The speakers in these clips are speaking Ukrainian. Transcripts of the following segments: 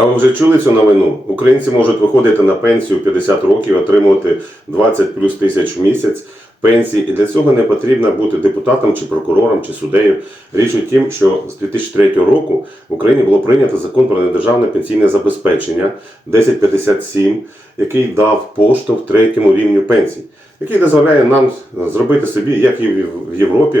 А ви вже чули цю новину? Українці можуть виходити на пенсію 50 років, отримувати 20 плюс тисяч в місяць пенсії. І для цього не потрібно бути депутатом чи прокурором чи суддею. Річ у тім, що з 2003 року в Україні було прийнято закон про недержавне пенсійне забезпечення 1057, який дав поштовх третьому рівню пенсій, який дозволяє нам зробити собі, як і в Європі,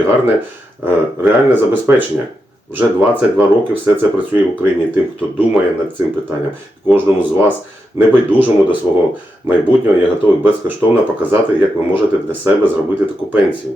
гарне е, реальне забезпечення. Вже 22 роки все це працює в Україні. Тим, хто думає над цим питанням, кожному з вас небайдужому до свого майбутнього, я готовий безкоштовно показати, як ви можете для себе зробити таку пенсію.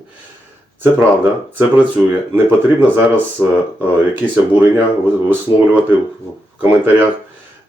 Це правда, це працює. Не потрібно зараз е, е, якісь обурення висловлювати в коментарях.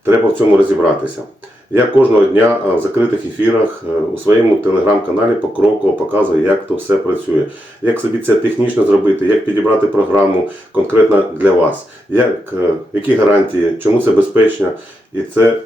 Треба в цьому розібратися. Я кожного дня е, в закритих ефірах е, у своєму телеграм-каналі покроково показую, як то все працює, як собі це технічно зробити, як підібрати програму конкретно для вас, як, е, які гарантії, чому це безпечно, і це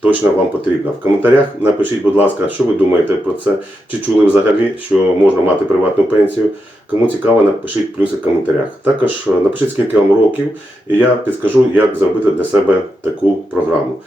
точно вам потрібно. В коментарях напишіть, будь ласка, що ви думаєте про це, чи чули взагалі, що можна мати приватну пенсію. Кому цікаво, напишіть плюси в коментарях. Також напишіть, скільки вам років, і я підскажу, як зробити для себе таку програму.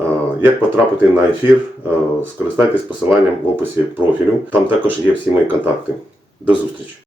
Е, Як потрапити на ефір, е, скористайтесь посиланням в описі профілю. Там також є всі мої контакти. До зустрічі!